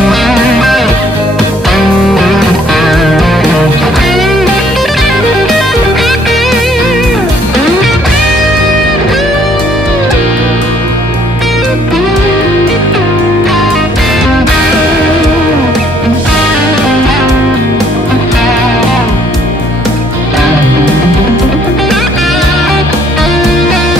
Yeah.